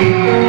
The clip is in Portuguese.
Música